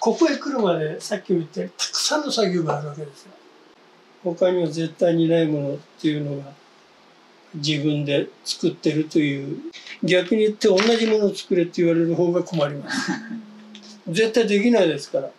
ここへ来るまでさっきも言ったようにたくさんの作業があるわけですよ。他には絶対にないものっていうのが自分で作ってるという。逆に言って同じものを作れって言われる方が困ります。絶対できないですから、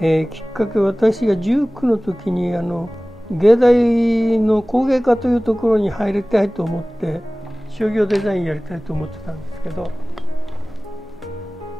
えー、きっかけ私が19の時にあの芸大の工芸科というところに入りたいと思って商業デザインやりたいと思ってたんですけど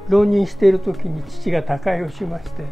浪人している時に父が他界をしまして、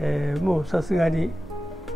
えー、もうさすがに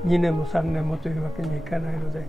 2年も3年もというわけにはいかないので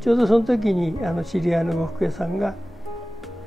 ちょうどその時にあの知り合いの呉服屋さんが、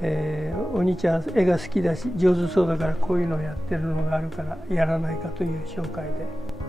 えー「お兄ちゃん絵が好きだし上手そうだからこういうのをやってるのがあるからやらないか」という紹介で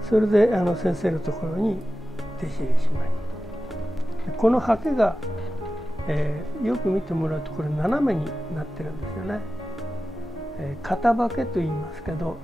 それであの先生のところに弟子入りしました。この刷毛が、えー、よく見てもらうとこれ斜めになってるんですよね、えー、肩刷毛と言いますけど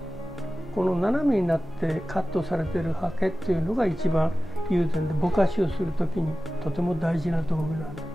この斜めになってカットされてる刷毛っていうのが一番友禅でぼかしをする時にとても大事な道具なんです。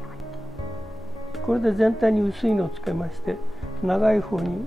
これで全体に薄いのをつけまして長い方に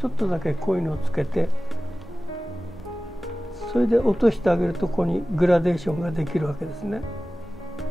ちょっとだけ濃いのをつけてそれで落としてあげるとここにグラデーションができるわけですね。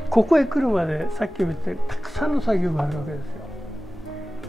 ここへ来るまでさっきも言ったようにたくさんの作業があるわけですよ。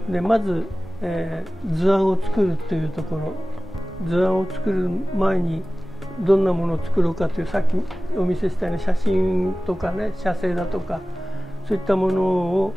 でまず、えー、図案を作るというところ図案を作る前にどんなものを作ろうかというさっきお見せしたような写真とかね写生だとかそういったものを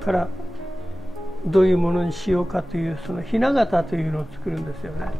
からどういうものにしようかというそのひな形というのを作るんですよね。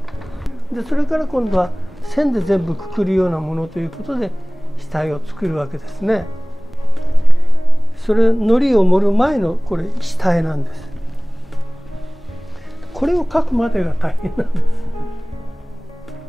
でそれから今度は線で全部くくるようなものということで額を作るわけですね。それ糊を盛る前のこれ下絵なんです。これを描くまでが大変なんです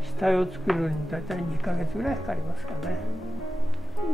死。体を作るのに大体2ヶ月ぐらいかかりますかね。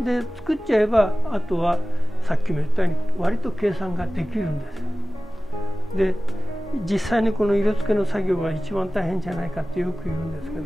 で作っちゃえばあとはさっきも言ったように割と計算ができるんです。で実際にこの色付けの作業が一番大変じゃないかってよく言うんですけど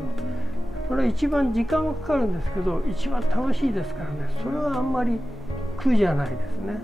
それは一番時間がかかるんですけど一番楽しいですからねそれはあんまり苦じゃないですね。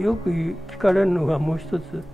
よく聞かれるのがもう一つ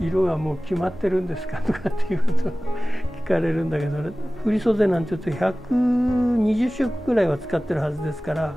色はもう決まってるんですかとかっていうこと聞かれるんだけど振り袖なんて言うと120色くらいは使ってるはずですから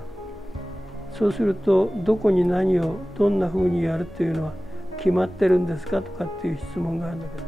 そうするとどこに何をどんなふうにやるっていうのは決まってるんですかとかっていう質問があるんだけど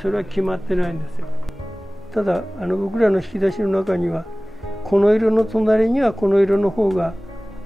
それは決まってないんですよ。ただあの僕らの引き出しの中にはこの色の隣にはこの色の方が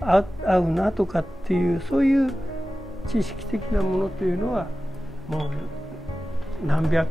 合うなとかっていうそういう知識的なものというのはもう何百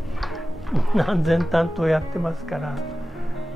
何千担当やってますから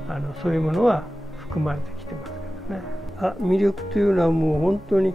あのそういうものは含まれてきてますからね。あ魅力というのはもう本当に、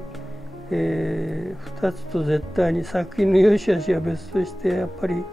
えー、2つと絶対に作品の良し悪しは別としてやっぱり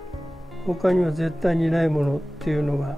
他には絶対にないものっていうのが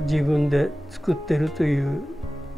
自分で作ってるという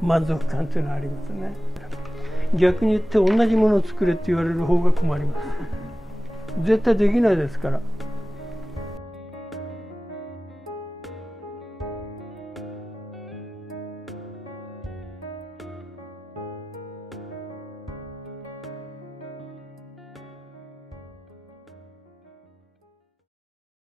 満足感というのはありますね。逆に言って同じものを作れって言われる方が困ります。絶対できないですから。